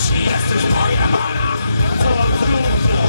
jeśli jesteś moja pana To trudno,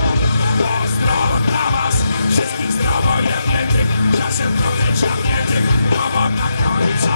ostro dla was? Wszystkich zdrowojemnych Czasem trochę ciamniętych Powodna końca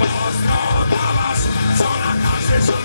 Ostro dla was. Co na każdy rzut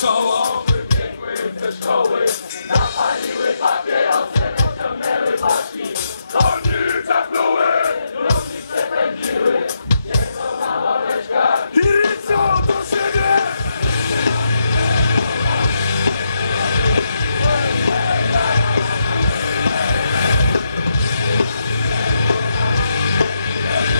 czoło, wybiegły też koły.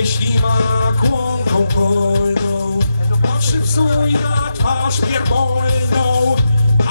się ślimak łąką polną Patrzy psuj na twarz pierdolną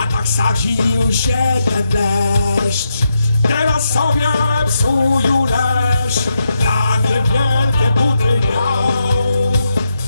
A tak sadził się ten deszcz. Teraz sobie psuju leż Takie wielkie buty miał.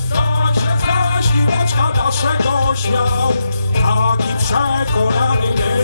Tak się za zimeczka naszego śmiał Taki przekonany nie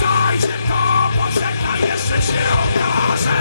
Przejdzie to, pożegna, jeszcze się okaże.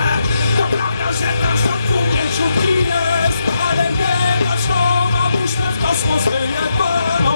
To prawda, że na środku mięciu jest Ale nie na szkoła, muszę w kosmos wyjebaną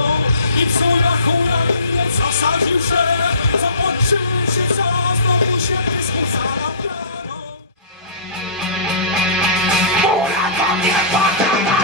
I psula hura mnie zasadził się Co odczycie, co znowu się pysku zalapianą Mura to nie pada na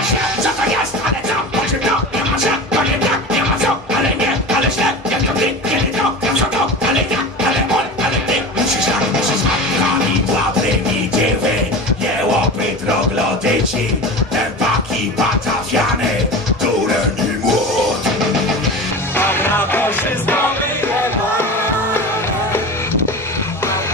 Fascismus.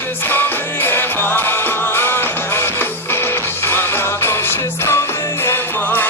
Wszystko wyjebane. Mam na to wszystko wyjebane.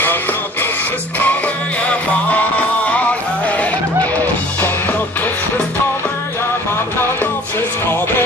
Mam na to wszystko wyjebane. Mam na to wszystko wyjebane. Mam na to wszystko wyjebane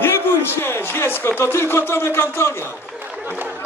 Nie bój się, Zwierzko, to tylko Tomek Antonia.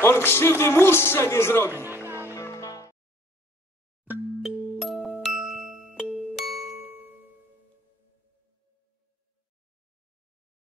On krzywdy muszce nie zrobi.